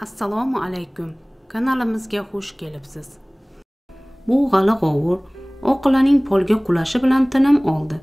assalomu alaykum. Kanalimizga xush kelibsiz. Bu g'ala g'ovur oqilaning polga qulashi bilan tinim oldi.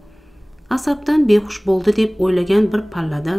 Asabdan behush bo'ldi deb o'ylagan bir pallada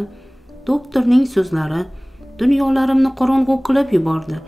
doktorning so'zlari dunyolarimni qorong'u qilib yubordi.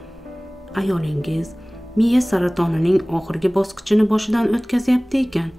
Ayolingiz miya saratonining oxirgi bosqichini boshidan o'tkazyapti ekan.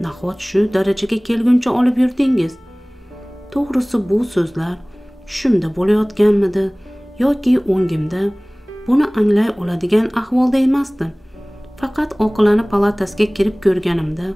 Nahot shu darajaga kelguncha olib yurdingiz? To'g'risi bu so'zlar tushimda bo'layotganmidi? Yoki o'ngimda buni anglay oladigan ahvolda emasdim. Faqat oqilona palatasiga kirib ko'rganimda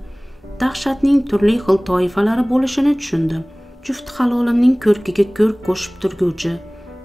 dahshatning turli xil toifalari bo'lishini tushundim. Juft halolimning ko'rkiga ko'rk qo'shib turguvchi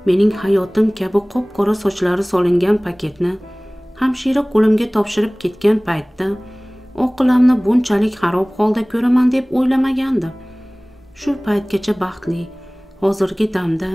mening hayotim kabi qop qora sochlari solingan paketni hamshira qo'limga topshirib ketgan paytda oqilamni bunchalik xarob holda ko'raman deb o'ylamagandim. Shu paytgacha baxtli hozirgi damda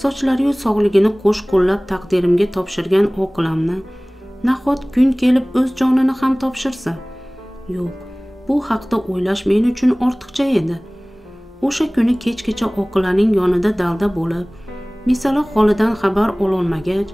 sochlariyu sog'ligini qo'sh qo'llab taqdirimga topshirgan oqilamni nahot kun kelib o'z jonini ham topshirsa? Yo'q bu haqda o'ylash men uchun ortiqcha edi. O'sha kuni kechgacha oqilaning yonida dalda bo'lib misala holidan xabar ololmagach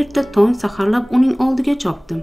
erta tong saharlab uning oldiga chopdim.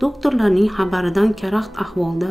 Doktorlarning xabaridan karaxt ahvolda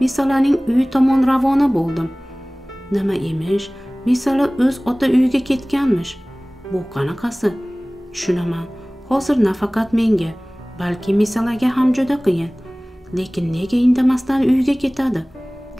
misalaning uyi tomon ravona bo'ldim. Nima emish misala o'z ota uyiga ketganmish. Bu qanaqasi? Tushunaman. Hozir nafaqat menga balki misalaga ham juda qiyin. Lekin nega indamasdan uyiga ketadi?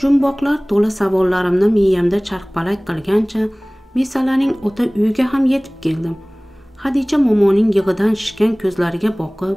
Jumboqlar to'la savollarimni miyamda charxpalak qilgancha misalaning ota uyiga ham yetib keldim. Hadicha momoning yig'idan shishgan ko'zlariga boqib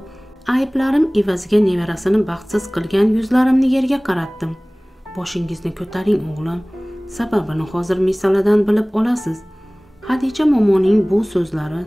ayblarim evaziga nevarasini baxtsiz qilgan yuzlarimni yerga qaratdim. Boshingizni ko'taring o'g'lim. Sababini hozir misaladan bilib olasiz. Hadicha momoning bu so'zlari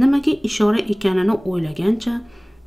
nimaga ishora ekanini o'ylagancha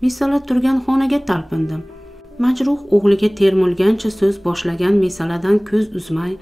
misala turgan xonaga talpindim. Majruh o'g'liga termulgancha so'z boshlagan misaladan ko'z uzmay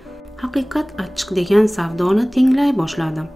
haqiqat achchiq degan savdoni tinglay boshladim.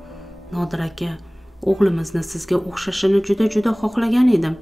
Nodir aka o'g'limizni sizga o'xshashini juda juda xohlagan edim.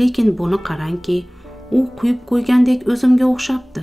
Lekin buni qarangki u quyib qo'ygandek o'zimga o'xshabdi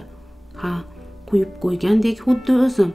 ha quyib qo'ygandek xuddi o'zim.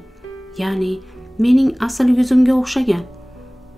Ya'ni mening asl yuzimga o'xshagan.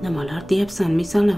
Nimalar deyapsan misali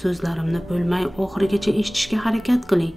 so'zlarimni bo'lmay oxirigacha eshitishga harakat qiling.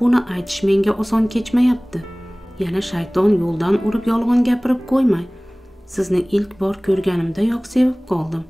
Buni aytish menga oson kechmayapti. Yana shayton yo'ldan urib yolg'on gapirib qo'ymay sizni ilk bor ko'rganimdayoq sevib qoldim.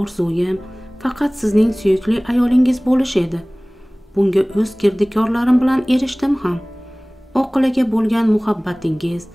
Orzuyim faqat sizning suyukli ayolingiz bo'lish edi. Bunga o'z kirdikorlarim bilan erishdim ham. Oqilaga bo'lgan muhabbatingiz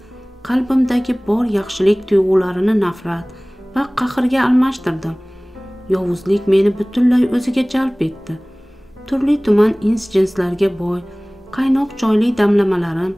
qalbimdagi bor yaxshilik tuyg'ularini nafrat va qahrga almashtirdim. Yovuzlik meni butunlay o'ziga jalb etdi. Turli tuman ins jinslarga boy qaynoq choyli damlamalarim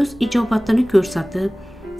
o'z ijobatini ko'rsatib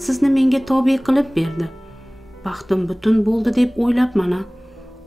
sizni menga tobe qilib berdi. Baxtim butun bo'ldi deb o'ylabmana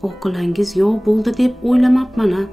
oqilangiz yov bo'ldi deb o'ylamabmana.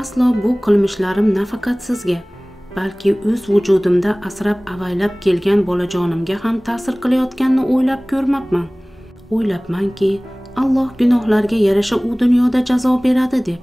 Aslo bu qilmishlarim nafaqat sizga. Balki o'z vujudimda asrab avaylab kelgan bolajonimga ham ta'sir qilayotganini o'ylab ko'rmabman. O'ylabmanki alloh gunohlarga yarasha u dunyoda jazo beradi deb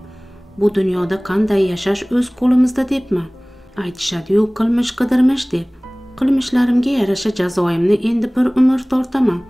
bu dunyoda qanday yashash o'z qo'limizda debman. Aytishadiyu qilmish qidirmish deb qilmishlarimga yarasha jazoimni endi bir umr tortaman.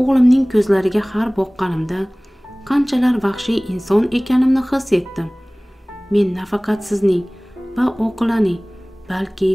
O'g'limning ko'zlariga har boqqanimda qanchalar vahshiy inson ekanimni his etdim. Men nafaqat sizning va oqilaning balki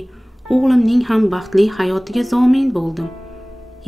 o'g'limning ham baxtli hayotiga zomin bo'ldim.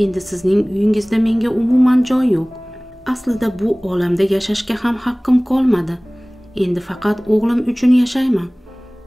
Endi sizning uyingizda menga umuman joy yo'q. Aslida bu olamda yashashga ham haqqim qolmadi. Endi faqat o'g'lim uchun yashayman.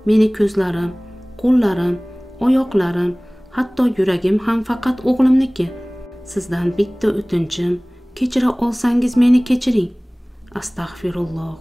Meni ko'zlarim qo'llarim oyoqlarim hatto yuragim ham faqat o'g'limniki. Sizdan bitta o'tinchim kechira olsangiz meni kechiring. Astag'firulloh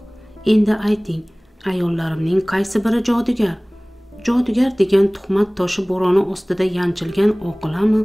endi ayting ayollarimning qaysi biri jodugar jodugar degan tuhmat toshi bo'roni ostida yanchilgan oqilami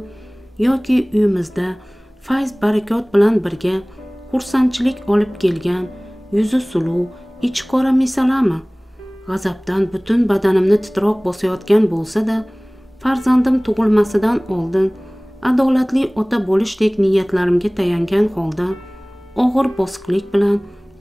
yoki uyimizda fayz barakot bilan birga xursandchilik olib kelgan yuzi suluv ichi qora misalami? G'azabdan butun badanimni titroq bosayotgan bo'lsa-da farzandim tug'ilmasidan oldin adolatli ota bo'lishdek niyatlarimga tayangan holda og'ir bosiqlik bilan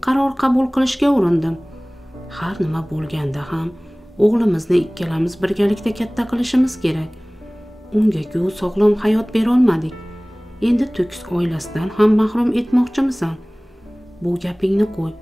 qaror qabul qilishga urindim. Har nima bo'lganda ham o'g'limizni ikkalamiz birgalikda katta qilishimiz kerak. Unga-ku sog'lom hayot berolmadik endi to'kis oilasidan ham mahrum etmoqchimisan. Bu gapingni qo'y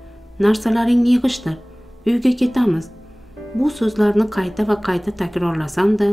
narsalaringni yig'ishtir uyga ketamiz. Bu so'zlarni qayta va qayta takrorlasamda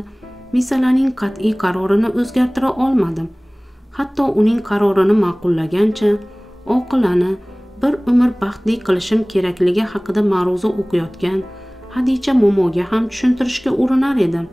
misalaning qat'iy qarorini o'zgartira olmadim. Hatto uning qarorini ma'qullagancha oqilani bir umr baxtli qilishim kerakligi haqida ma'ruza o'qiyotgan hadicha momoga ham tushuntirishga urinar edim.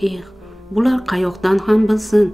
Eh bular qayoqdan ham bilsin?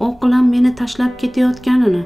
Oqilam meni tashlab ketayotganini.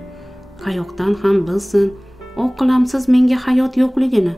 Qayoqdan ham bilsin? Oqilamsiz menga hayot yo'qligini.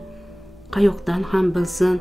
Qayoqdan ham bilsin?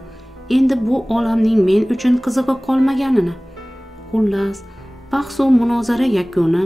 Endi bu olamning men uchun qizig'i qolmaganini. Xullas bahsu munozara yakuni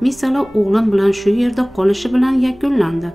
misala o'g'lim bilan shu yerda qolishi bilan yakunlandi.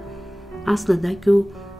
Aslida-ku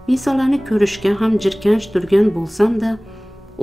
misalani ko'rishga ham jirkanch turgan bo'lsam-da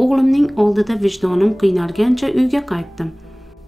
o'g'limning oldida vijdonim qiynalgancha uyga qaytdim.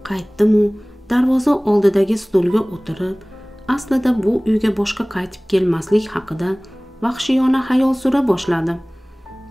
Qaytdimu? Darvoza oldidagi stulga o'tirib aslida bu uyga boshqa qaytib kelmaslik haqida vahshiyona xayol sura boshladim.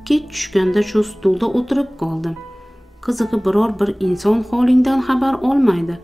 Kech tushganda shu stulda o'tirib qoldim. Qizig'i biror bir inson holingdan xabar olmaydi.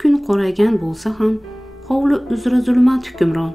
Kun qoraygan bo'lsa ham hovli uzra zulmat hukmron.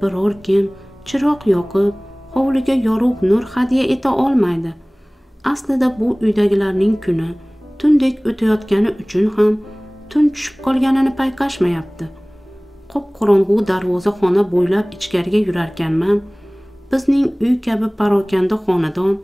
Biror kim chiroq yoqib hovliga yorug' nur hadya eta olmaydi. Aslida bu uydagilarning kuni tundek o'tayotgani uchun ham tun tushib qolganini payqashmayapti. Qop qorong'u darvozaxona bo'ylab ichkariga yurarkanman. Bizning uy kabi parokanda xonadon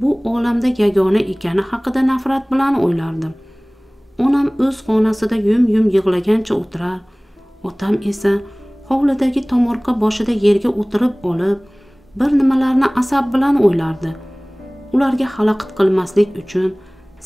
bu olamda yagona ekani haqida nafrat bilan o'ylardim. Onam o'z xonasida yum yum yig'lagancha o'tirar. Otam esa hovlidagi tomorqa boshida yerga o'tirib olib bir nimalarni asab bilan o'ylardi. Ularga xalaqit qilmaslik uchun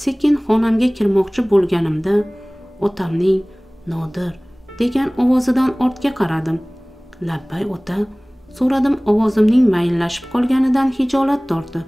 sekin xonamga kirmoqchi bo'lganimda otamning nodir degan ovozidan ortga qaradim. Labbay ota so'radim ovozimning mayinlashib qolganidan hijolat tortdi.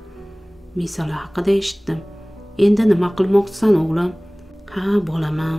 Misala haqida eshitdim. Endi nima qilmoqchisan o'g'lim? Ha bolama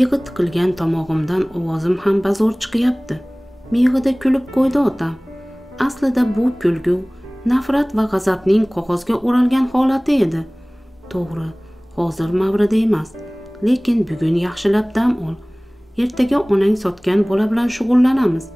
yig'i tiqilgan tomog'imdan ovozim ham bazo'r chiqyapti. Miyig'ida kulib qo'ydi otam. Aslida bu kulgu nafrat va g'azabning qog'ozga o'ralgan holati edi. To'g'ri hozir mavrida emas lekin bugun yaxshilab dam ol. Ertaga onang sotgan bola bilan shug'ullanamiz.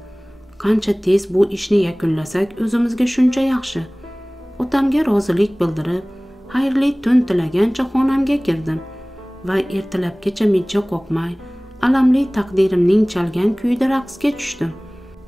Qancha tez bu ishni yakunlasak o'zimizga shuncha yaxshi. Otamga rozilik bildirib xayrli tun tilagancha xonamga kirdim. Va ertalabgacha mijja qoqmay alamli taqdirimning chalgan kuyida raqsga tushdim.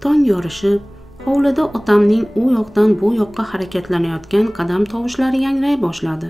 Tong yorishib hovlida otamning u yoqdan bu yoqqa harakatlanayotgan qadam tovushlari yangray boshladi.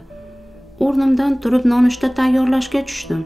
O'rnimdan turib nonushta tayyorlashga tushdim.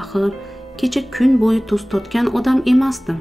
Axir kecha kun bo'yi tuz totgan odam emasdim.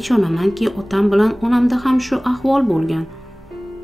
Ishonamanki otam bilan onamda ham shu ahvol bo'lgan.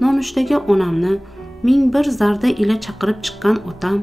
Nonushtaga onamni ming bir zarda ila chaqirib chiqqan otam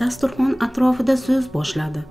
dasturxon atrofida so'z boshladi.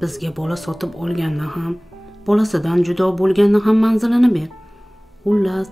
Bizga bola sotib olganni ham bolasidan judo bo'lganni ham manzilini ber. Xullas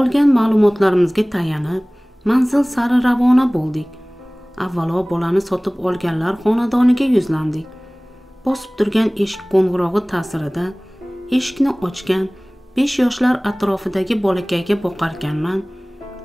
olgan ma'lumotlarimizga tayanib manzil sari ravona bo'ldik. Avvalo bolani sotib olganlar xonadoniga yuzlandik. Bosib turgan eshik qo'ng'irog'i ta'sirida eshikni ochgan besh yoshlar atrofidagi bolakayga boqarkanman.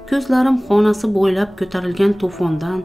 Ko'zlarim xonasi bo'ylab ko'tarilgan to'fondan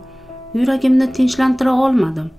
yuragimni tinchlantira olmadim.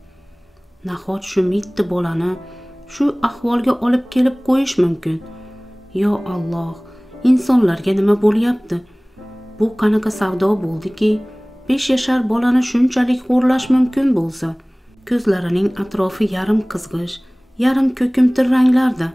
Nahot shu mitti bolani shu ahvolga olib kelib qo'yish mumkin? Yo alloh insonlarga nima bo'lyapti? Bu qanaqa savdo bo'ldiki? Besh yashar bolani shunchalik xo'rlash mumkin bo'lsa ko'zlarining atrofi yarim qizg'ish yarim ko'kimtir ranglarda.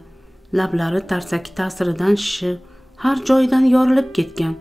Lablari tarsaki ta'siridan shishib har joyidan yorilib ketgan.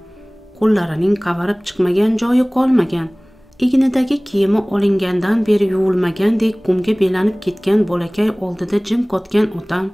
Qo'llarining qavarib chiqmagan joyi qolmagan. Egnidagi kiyimi olingandan beri yuvilmagandek qumga belanib ketgan bolakay oldida jim qotgan otam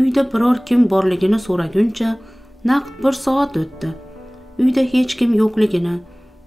uyda biror kim borligini so'raguncha naqd bir soat o'tdi. Uyda hech kim yo'qligini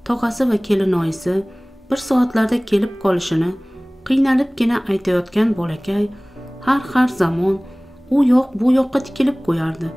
tog'asi va kelinoyisi bir soatlarda kelib qolishini qiynalibgina aytayotgan bolakay har har zamon u yoq bu yoqqa tikilib qo'yardi.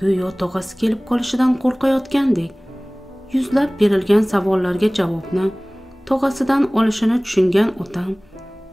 Go'yo tog'asi kelib qolishidan qo'rqayotgandek yuzlab berilgan savollarga javobni tog'asidan olishini tushungan otam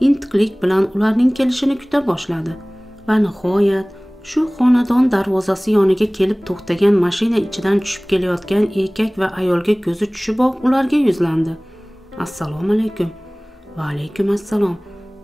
intiqlik bilan ularning kelishini kuta boshladi va nihoyat shu xonadon darvozasi yoniga kelib to'xtagan mashina ichidan tushib kelayotgan erkak va ayolga ko'zi tushiboq ularga yuzlandi. Assalomu alaykum. Va alaykum assalom.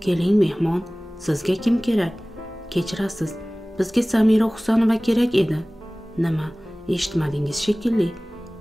Keling mehmon sizga kim kerak? Kechirasiz. Bizga samira husanova kerak edi. Nima eshitmadingiz shekilli?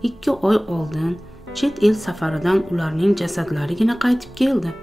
Ikki oy oldin chet el safaridan ularning jasadlarigina qaytib keldi.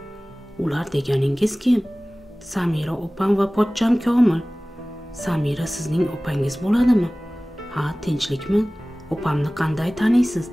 Ular deganingiz kim? Samira opam va pochcham komil. Samira sizning opangiz bo'ladimi? Ha tinchlikmi? Opamni qanday taniysiz?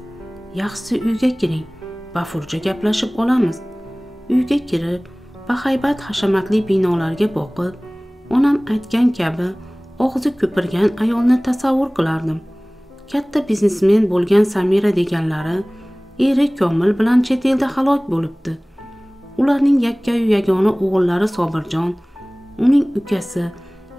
Yaxshisi uyga kiring. Bafurja gaplashib olamiz uyga kirib bahaybat hashamatli binolarga boqib onam aytgan kabi og'zi ko'pirgan ayolni tasavvur qilardim. Katta biznesmen bo'lgan samira deganlari eri komil bilan chet elda halok bo'libdi. Ularning yakkayu yagona o'g'illari sobirjon uning ukasi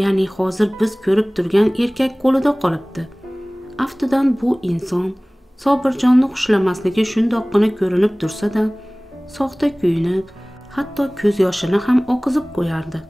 ya'ni hozir biz ko'rib turgan erkak qo'lida qolibdi aftidan bu inson sobirjonni xushlamasligi shundoqqina ko'rinib tursa-da, soxta kuyinib, hatto ko'z yoshini ham oqizib qo'yardi.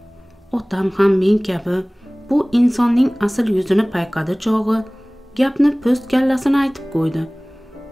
Otam ham men kabi bu insonning asl yuzini payqadi chog'i gapni po'st kallasini aytib qo'ydi.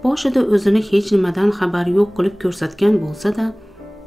Boshida o'zini hech nimadan xabar yo'q qilib ko'rsatgan bo'lsa-da,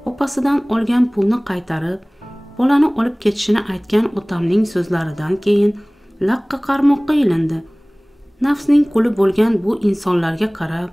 opasidan olgan pulni qaytarib, bolani olib ketishini aytgan otamning so'zlaridan keyin laqqa qarmoqqa ilindi. nafsning quli bo'lgan bu insonlarga qarab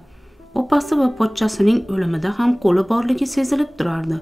opasi va pochchasining o'limida ham qo'li borligi sezilib turardi.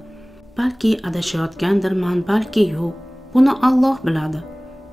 Balki adashayotgandirman balki yo'q buni alloh biladi.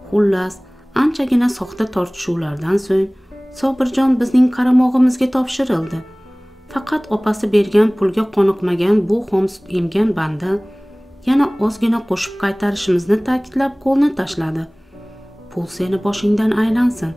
Xullas anchagina soxta tortishuvlardan so'ng sobirjon bizning qaramog'imizga topshirildi. Faqat opasi bergan pulga qoniqmagan bu xom sut emgan banda yana ozgina qo'shib qaytarishimizni ta'kidlab qo'lni tashladi. Pul seni boshingdan aylansin.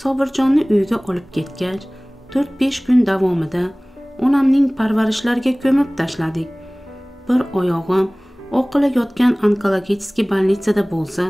Sobirjonni uyga olib ketgach 4-5 kun davomida onamning parvarishlariga ko'mib tashladik. Bir oyog'im oqila yotgan onkologический больницада bo'lsa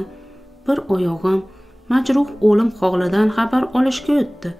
bir oyog'im majruh o'lim hovlidan xabar olishga o'tdi.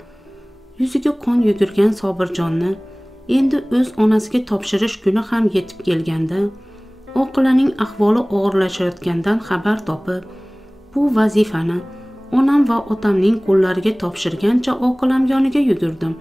Yuziga qon yugurgan sobirjonni endi o'z onasiga topshirish kuni ham yetib kelganda oqilaning ahvoli og'irlashayotgandan xabar topib bu vazifani onam va otamning qo'llariga topshirgancha oqilam yoniga yugurdim.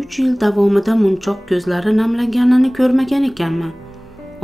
Uch yil davomida munchoq ko'zlari namlanganini ko'rmagan ekanman.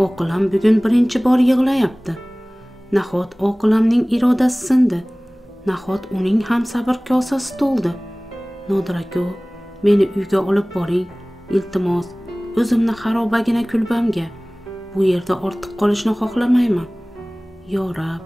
Oqilam bugun birinchi bor yig'layapti. Nahot oqilamning irodasi sindi nahot uning ham sabr kosasi to'ldi. Nodira aka meni uyga olib boring iltimos o'zimni xarobagina kulbamga. Bu yerda ortiq qolishni xohlamayman. Yo rab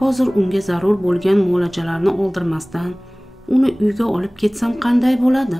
hozir unga zarur bo'lgan muolajalarni oldirmasdan uni uyga olib ketsam qanday bo'ladi?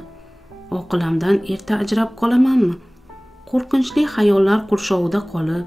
Oqilamdan erta ajrab qolamanmi? Qo'rqinchli xayollar qurshovida qolib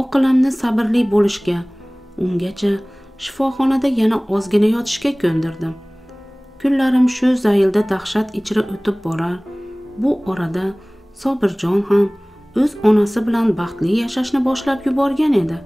oqilamni sabrli bo'lishga ungacha shifoxonada yana ozgina yotishga ko'ndirdim. Kunlarim shu zaylda dahshat ichra o'tib borar. Bu orada sobirjon ham o'z onasi bilan baxtli yashashni boshlab yuborgan edi.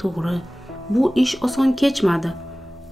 To'g'ri bu ish oson kechmadi.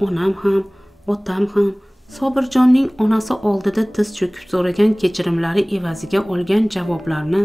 Onam ham otam ham sobirjonning onasi oldida tiz cho'kib so'ragan kechirimlari evaziga olgan javoblarni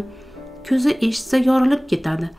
ko'zi eshitsa yorilib ketadi.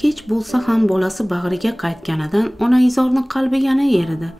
Kech bo'lsa ham bolasi bag'riga qaytganidan onaizorni qalbi yana eridi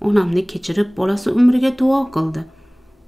onamni kechirib bolasi umriga duo qildi.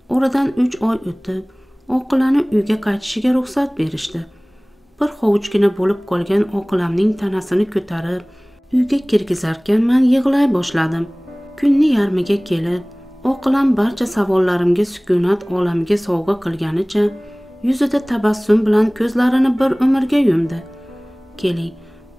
Oradan uch oy o'tib oqilani uyga qaytishiga ruxsat berishdi. Bir hovuchgina bo'lib qolgan oqilamning tanasini ko'tarib uyga kirgizarkanman yig'lay boshladim. Kunni yarmiga kelib oqilam barcha savollarimga sukunat olamiga sovg'a qilganicha yuzida tabassum bilan ko'zlarini bir umrga yumdi. Keling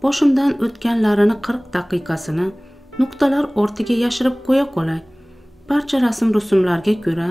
boshimdan o'tganlarini qirq daqiqasini nuqtalar ortiga yashirib qo'ya qolay. Barcha rasm rusumlarga ko'ra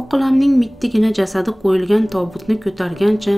oqilamning mittigina jasadi qo'yilgan tobutni ko'targancha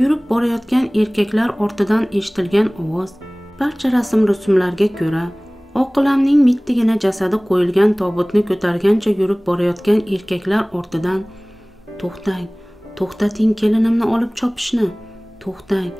yurib borayotgan erkaklar ortidan eshitilgan ovoz barcha rasm rusumlarga ko'ra oqilamning mittigina jasadi qo'yilgan tobutni ko'targancha yurib borayotgan erkaklar ortidan to'xtang to'xtating kelinimni olib chopishni to'xtang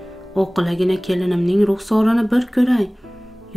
oqilagina kelinimning ruxsorini bir ko'ray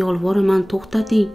yolvoraman to'xtating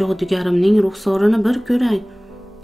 jodugarimning ruxsorini bir ko'ray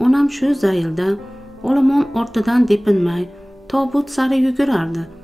onam shu zaylda olomon ortidan depinmay tobut sari yugurardi.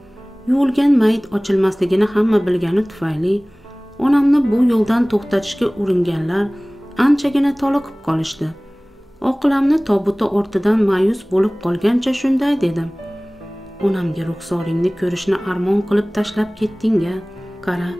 Yuvilgan mayit ochilmasligini hamma bilgani tufayli onamni bu yo'ldan to'xtatishga uringanlar anchagina toliqib qolishdi. Oqilamni tobuti ortidan ma'yus bo'lib qolgancha shunday dedim. Onamga ruxsoringni ko'rishni armon qilib tashlab ketding-a qara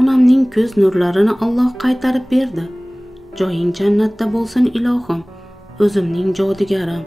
onamning ko'z nurlarini Alloh qaytarib berdi. Joying jannatda bo'lsin ilohim o'zimning jodigarim.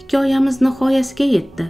Hikoyamiz nihoyasiga yetdi.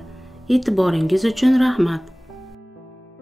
E'tiboringiz uchun rahmat.